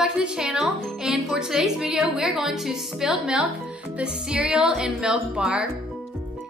back to the channel and for today's video we're going to Spilled Milk, the cereal and milk bar.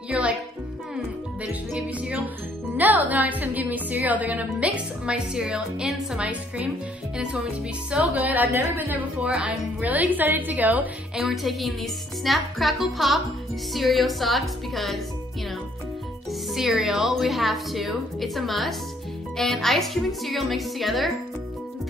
You're like, hmm, they just give me cereal? No, they're not just gonna give me cereal, they're gonna mix my cereal in some ice cream and it's going to be so good. I've never been there before, I'm really excited to go and we're taking these Snap Crackle Pop cereal socks because, you know, cereal, we have to, it's a must. And ice cream and cereal mixed together,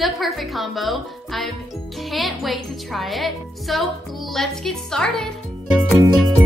the perfect combo. I can't wait to try it. So let's get started.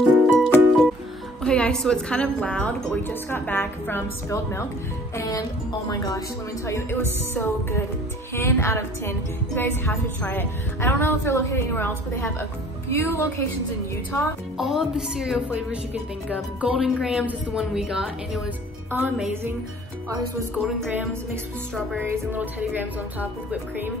So it's kind of loud, but we just got back from Spilled Milk, and oh my gosh, let me tell you, it was so good. 10 out of 10. You guys have to try it. I don't know if they're located anywhere else, but they have a few locations in Utah. All of the cereal flavors you can think of. Golden Grahams is the one we got, and it was amazing. Ours was Golden Grahams mixed with strawberries and little Teddy Grahams on top with whipped cream.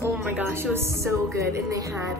Oh my gosh, it was so good. And they had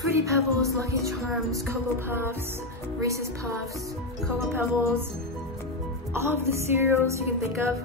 Fruity Pebbles, Lucky Charms, Cocoa Puffs, Reese's Puffs, Cocoa Pebbles, all of the cereals you can think of,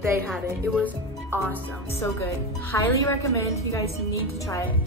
they had it. It was awesome, so good. Highly recommend, you guys need to try it.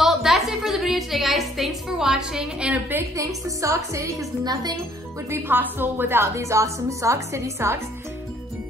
Well, that's it for the video today, guys. Thanks for watching, and a big thanks to Sock City, because nothing would be possible without these awesome Sock City socks.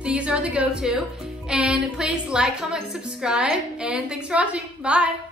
These are the go-to. And please like, comment, subscribe, and thanks for watching. Bye.